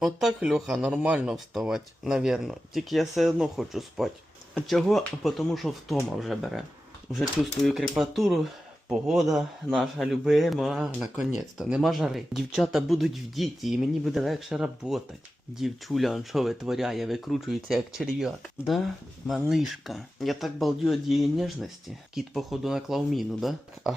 Отак, Льоха, нормально вставати, навірно. Тільки я все одно хочу спати. А чого? Тому що втома вже бере. Вже чувствую крепатуру. Погода наша любима, наконець-то, нема жари. Дівчата будуть в діті, і мені буде легше работати. Дівчуля, що витворяє, викручується як черв'як. Да, малишка. Я так балдю від її ніжності. Кіт, походу, наклав міну, да? А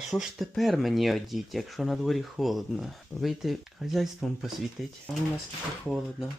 що ж тепер мені одіть, якщо на дворі холодно? Вийти хазяйством посвітить. А у нас таки холодно.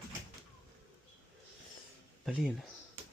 Блін.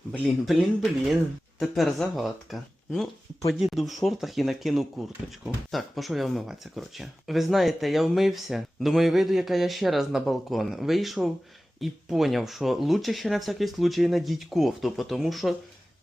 Блін, блін, блін. Тепер загадка. Ну, подіду в шортах і накину курточку. Так, пішов я вмиватися, коротше. Ви знаєте, я вмився. Думаю, вийду, яка я ще раз на балкон. Вийшов і поняв, що лучше ще на всякий случай надіть кофту, тому що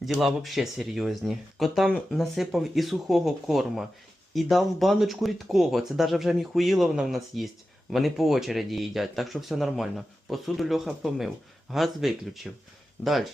діла взагалі серйозні. Котам насипав і сухого корма, і дав баночку рідкого. Це навіть вже Міхуїловна в нас їсть. Вони по очереді їдять, так що все нормально. Посуду Льоха помив, газ виключив. Далі.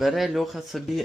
Бере Льоха собі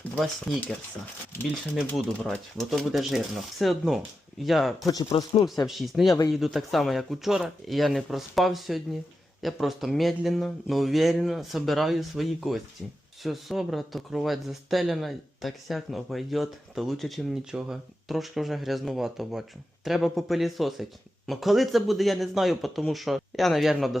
два снікерса. Більше не буду брати, бо то буде жирно. Все одно, я хоч і проснувся в 6, але я виїду так само, як учора. Я не проспав сьогодні. Я просто медленно, но уверенно собираю свої кості. Все собрато, кровать застелена, так сяк, но пойдет, то лучше, чим нічого. Трошки вже грязнувато бачу. Треба попилісосить. Ну коли це буде, я не знаю, тому що я, напевно, до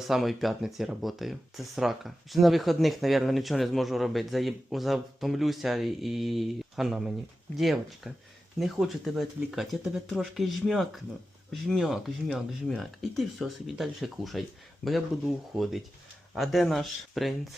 самої п'ятниці працюю. Це срака. Вже на вихідних, напевно, нічого не зможу робити. Заїб... Завтомлюся і... хана мені. Дівчинка, не хочу тебе відвлікати, я тебе трошки жмякну. Жмяк, жмяк, жмяк. І ти все собі далі кушай, бо я буду уходити. А де наш принц?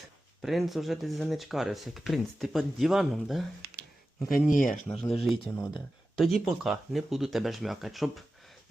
Принц уже десь заничкарився. Принц, ти під диваном, да? Ну, звісно ж, лежить воно, да. Тоді пока, не буду тебе жмякати, щоб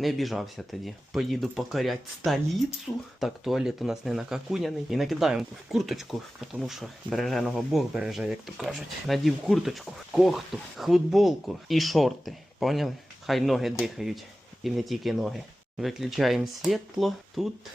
не обіжався тоді. Поїду покорять столицю. Так, туалет у нас не накакуняний. І накидаємо в курточку, тому що береженого Бог береже, як то кажуть. Надів курточку, кохту, футболку і шорти. Поняли? Хай ноги дихають. І не тільки ноги. Виключаємо світло тут,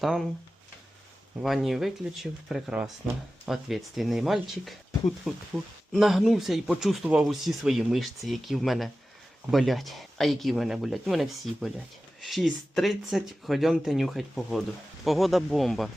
там. Ванні виключив, прекрасно. Ответственний мальчик. Тьфу-тьфу-тьфу. Нагнувся і почувствував усі свої мишці, які в мене болять. А які в мене болять? У мене всі болять. 6.30, ходьомте нюхать погоду. Погода бомба.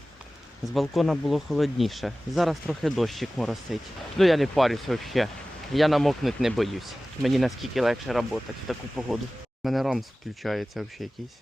З балкона було холодніше. Зараз трохи дощик моросить. Ну я не парюсь взагалі. Я намокнуть не боюсь. Мені наскільки легше працювати в таку погоду. У мене рамс включається взагалі якийсь.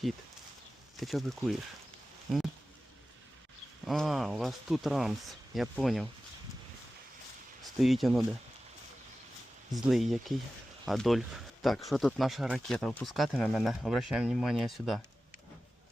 Кіт. Ти чого бикуєш? А, у вас тут рамс. Я поняв. Стоїть воно де. Злий який. Адольф. Так, що тут наша ракета? Впускатиме мене? Обращаємо внимание сюди.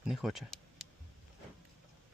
Не хоче.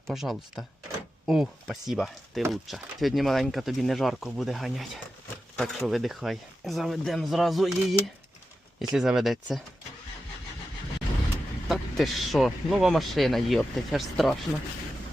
Пожалуйста. О, спасибо, ти лучша. Сьогодні маленька тобі не жарко буде ганять. Так що видихай. Заведемо зразу її. Якщо заведеться. Так ти що, нова машина, йоптить, аж страшно.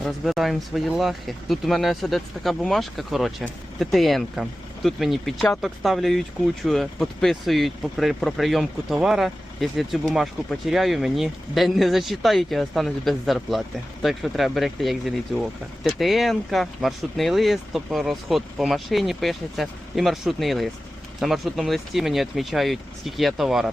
Розбираємо свої лахи. Тут у мене де така бумажка, коротше, ТТН-ка. Тут мені печаток ставляють кучу, підписують про прийомку товара. Якщо цю бумажку потеряю, мені день не зачитають і останусь без зарплати. Так що треба берегти як зіницю ока. ТТН-ка, маршрутний лист, тобто розход по машині пишеться, і маршрутний лист. На маршрутному листі мені відмічають, скільки я товара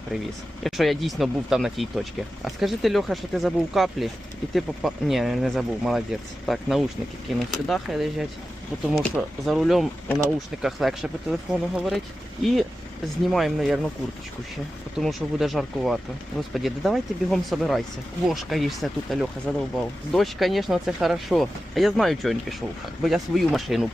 привіз. Якщо я дійсно був там на тій точці. А скажи ти, Льоха, що ти забув каплі, і ти попав. Ні, не забув, молодець. Так, наушники кину сюди, хай лежать. Тому що за рулем у наушниках легше по телефону говорити. І знімаємо, напевно, курточку ще, тому що буде жаркувато. Господи, да давайте бігом собирайся. Вошкаєшся тут, Альоха, задовбав. Дощ, звісно, це хорошо. А я знаю, чого він пішов, бо я свою машину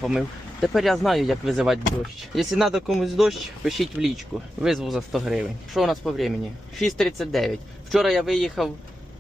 помив. Тепер я знаю, як визивати дощ. Якщо треба комусь дощ, пишіть в лічку. Визву за 100 гривень. Що у нас по времени? 6.39. Вчора я виїхав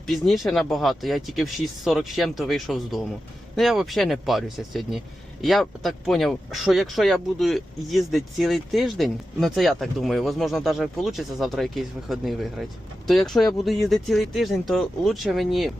пізніше набагато, я тільки в 6.40 з чим-то вийшов з дому. Ну я взагалі не парюся сьогодні. Я так зрозумів, що якщо я буду їздити цілий тиждень, ну це я так думаю, можливо, навіть вийде завтра якийсь вихідний виграти. То якщо я буду їздити цілий тиждень, то краще мені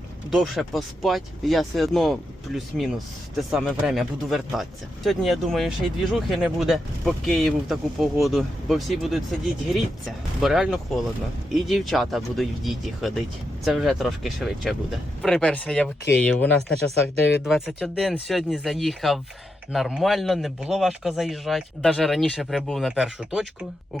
довше поспати. Я все одно плюс-мінус те саме время буду вертатися. Сьогодні я думаю, ще й двіжухи не буде по Києву в таку погоду, бо всі будуть сидіти грітися, бо реально холодно. І дівчата будуть в діті ходити. Це вже трошки швидше буде. Приперся я в Київ. У нас на часах 9.21. Сьогодні заїхав. Нормально, не було важко заїжджати. Даже раніше прибув на першу точку. У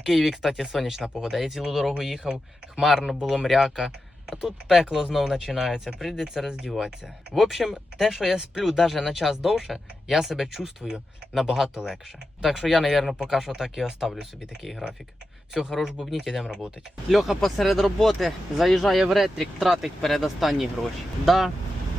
Києві, кстати, сонячна погода. Я цілу дорогу їхав, хмарно було мряка. А тут пекло знов починається, прийдеться роздіватися. В общем, те, що я сплю навіть на час довше, я себе чувствую набагато легше. Так що я, напевно, поки що так і оставлю собі такий графік. Все, хорош бубніть, ідемо працювати. Льоха посеред роботи заїжджає в ретрик, тратить передостанні гроші. Да,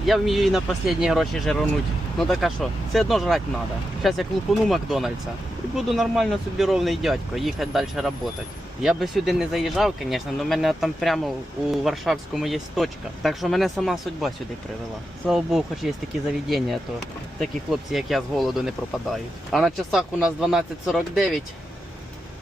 я вмію і на останні гроші жиронуть. Ну так а що, все одно жрати треба. Зараз я клупану Макдональдса і буду нормально собі ровний дядько, їхати далі працювати. Я би сюди не заїжджав, звісно, але в мене там прямо у Варшавському є точка. Так що мене сама судьба сюди привела. Слава Богу, хоч є такі заведення, то такі хлопці, як я, з голоду не пропадають. А на часах у нас 12.49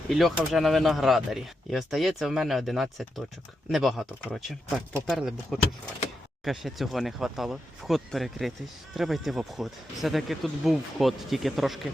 і Льоха вже на виноградарі. І остається в мене 11 точок. Небагато, коротше. Так, поперли, бо хочу жрати. Ще цього не хватало. Вход перекритий. Треба йти в обход. Все-таки тут був вход, тільки трошки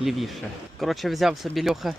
лівіше. Коротше, взяв собі Льоха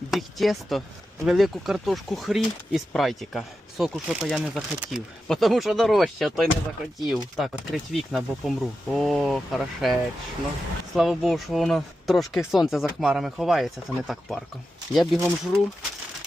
біг тесто, велику картошку хрі і спрайтика. Соку що то я не захотів. Тому що дорожче, то й не захотів. Так, відкрить вікна, бо помру. О, хорошечно. Слава Богу, що воно трошки сонце за хмарами ховається, це не так парко. Я бігом жру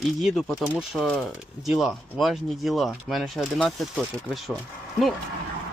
і їду, тому що діла, важні діла. У мене ще 11 точок, ви що? Ну,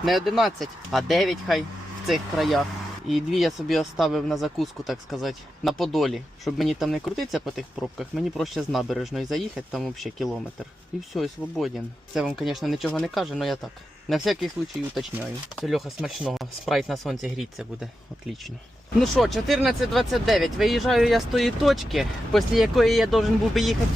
не 11, а 9 хай в цих краях. І дві я собі оставив на закуску, так сказати, на Подолі. Щоб мені там не крутитися по тих пробках, мені проще з набережної заїхати, там взагалі кілометр. І все, і свободен. Це вам, звісно, нічого не каже, але я так. На всякий случай уточняю. Все, Льоха, смачного. Спрайт на сонці гріться буде. Отлично. Ну що, 14.29. Виїжджаю я з тої точки, після якої я должен був би їхати в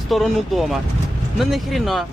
сторону дома. Ну не хріна.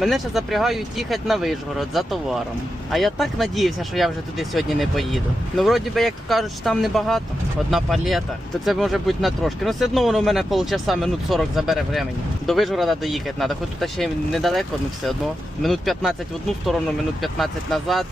Мене ще запрягають їхати на Вишгород за товаром. А я так надіявся, що я вже туди сьогодні не поїду. Ну, вроді би, як кажуть, що там небагато, одна палета, то це може бути на трошки. Ну, все одно воно в мене полчаса, минут 40 забере времени. До Вишгорода доїхати треба, хоч тут ще недалеко, ну все одно. Минут 15 в одну сторону, минут 15 назад.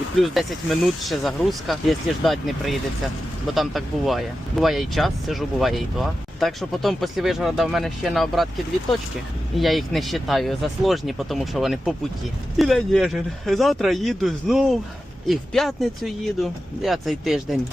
І плюс 10 минут ще загрузка, якщо ждати не прийдеться. Бо там так буває. Буває і час, сижу, буває і два. Так що потім після Вишгорода в мене ще на обратки дві точки. І я їх не вважаю за сложні, тому що вони по путі. І на Нежин. Завтра їду знов. І в п'ятницю їду. Я цей тиждень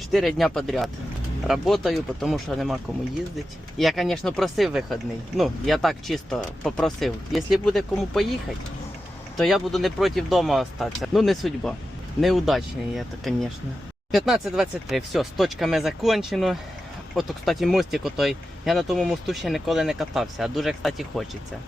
4 дня подряд. Работаю, тому що нема кому їздити. Я, звісно, просив вихідний. Ну, я так чисто попросив. Якщо буде кому поїхати, то я буду не проти дома остатися. Ну, не судьба. Неудачний я, то, звісно. 15.23, все, з точками закончено. Ото, кстати, мостик отой. Я на тому мосту ще ніколи не катався, а дуже, кстати, хочеться.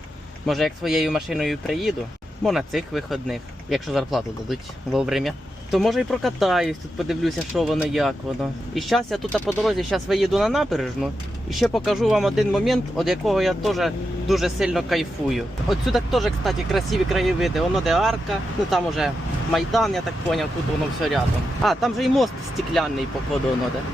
Може, як своєю машиною приїду, може на цих виходних, якщо зарплату дадуть вовремя. То може і прокатаюсь, тут подивлюся, що воно, як воно. І зараз я тут по дорозі зараз виїду на набережну і ще покажу вам один момент, від якого я теж дуже сильно кайфую. Отсюди теж, кстати, красиві краєвиди. Воно де арка, ну там уже майдан, я так зрозумів, тут воно все рядом. А, там же і мост стекляний, походу, воно де.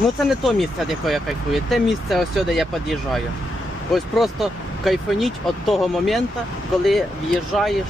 Ну це не то місце, від якого я кайфую. Те місце, ось сюди я під'їжджаю. Ось просто кайфаніть від того моменту, коли в'їжджаєш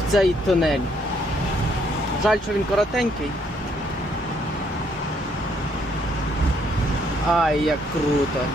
в цей тунель. Жаль, що він коротенький. Ай, як круто.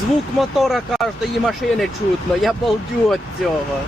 Звук мотора кожної машини чутно, я балдю від цього.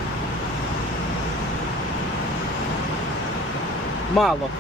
Мало,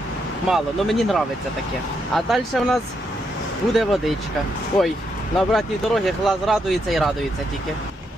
мало, ну мені подобається таке. А далі в нас буде водичка. Ой, на обратній дорогі глаз радується і радується тільки.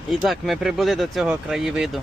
І так, ми прибули до цього краєвиду.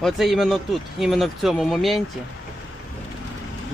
Оце іменно тут, іменно в цьому моменті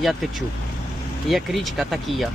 я течу. Як річка, так і я.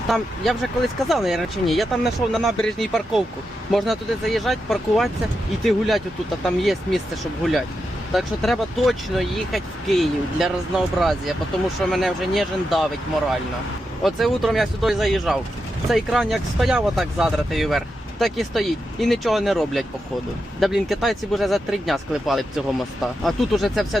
Там, я вже колись казав, наверное, чи ні, я там знайшов на набережній парковку. Можна туди заїжджати, паркуватися і йти гуляти отут, а там є місце, щоб гуляти. Так що треба точно їхати в Київ для разнообразія, тому що мене вже Нежин давить морально. Оце утром я сюди заїжджав. Цей кран як стояв отак задратий вверх, так і стоїть. І нічого не роблять, походу. Да блін, китайці б уже за три дня склепали б цього моста. А тут уже ця вся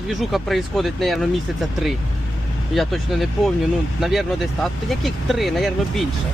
двіжуха происходить, мабуть, місяця три. Я точно не помню, ну, навірно, десь. А яких три, навірно, більше.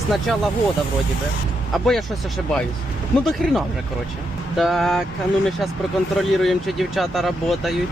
З начала года, вроді би. Або я щось ошибаюсь. Ну до хрена вже, коротше. Так, а ну ми зараз проконтролюємо, чи дівчата працюють.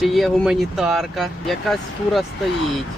Чи є гуманітарка. Якась фура стоїть.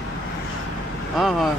Ага.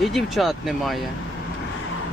І дівчат немає.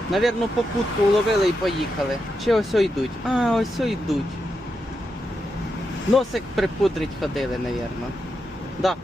Навірно, попутку уловили і поїхали. Чи ось йдуть? А, ось йдуть. Носик припудрить ходили, навірно. Да,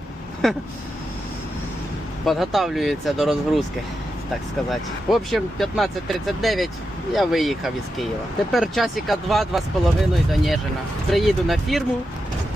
Підготавлюється до розгрузки, так сказати. В общем, 15.39 я виїхав із Києва. Тепер часика 2-2,5 до Нежина. Приїду на фірму,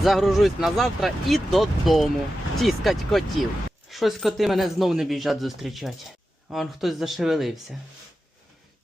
загружусь на завтра і додому. Тіскать котів. Щось коти мене знов не біжать зустрічати. А он хтось зашевелився.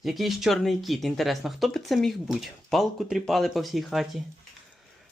Якийсь чорний кіт. Інтересно, хто би це міг бути? Палку тріпали по всій хаті.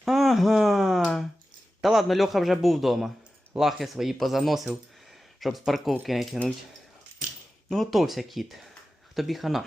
Ага. Та ладно, Льоха вже був вдома. Лахи свої позаносив, щоб з парковки не тянуть. Ну, готовся, кіт. Тобі хана.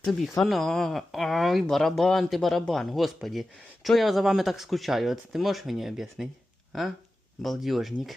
Тобі хана. Ай, барабан, ти барабан, господі. Чого я за вами так скучаю? От ти можеш мені об'яснити? А? Балдежник.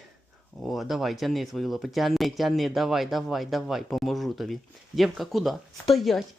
О, давай, тяни свою лапу. Тяни, тяни, давай, давай, давай, поможу тобі. Дівка, куди? Стоять.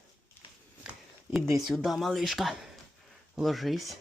Іди сюди, малишка. Ложись.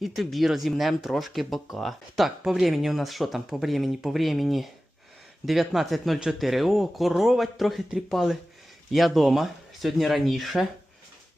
І тобі розімнем трошки бока. Так, по времени у нас що там? По времени, по времени. 19.04. О, коровать трохи тріпали. Я дома. Сьогодні раніше.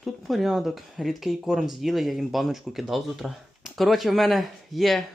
Тут порядок. Рідкий корм з'їли, я їм баночку кидав з утра. Коротше, в мене є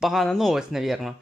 погана новость, навірно.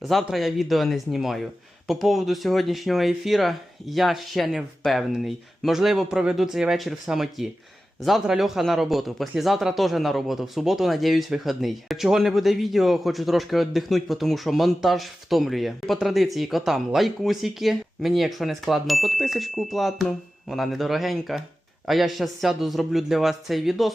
Завтра я відео не знімаю. По поводу сьогоднішнього ефіра я ще не впевнений. Можливо, проведу цей вечір в самоті. Завтра Льоха на роботу, післязавтра теж на роботу. В суботу, надіюсь, вихідний. Чого не буде відео, хочу трошки віддихнути, тому що монтаж втомлює. По традиції котам лайкусики. Мені, якщо не складно, підписочку платну, вона недорогенька. А я зараз сяду, зроблю для вас цей відос,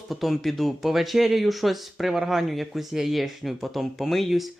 потім піду повечеряю щось, приварганю якусь яєчню, потім помиюсь.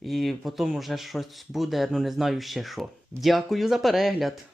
І потім уже щось буде, ну не знаю ще що. Дякую за перегляд.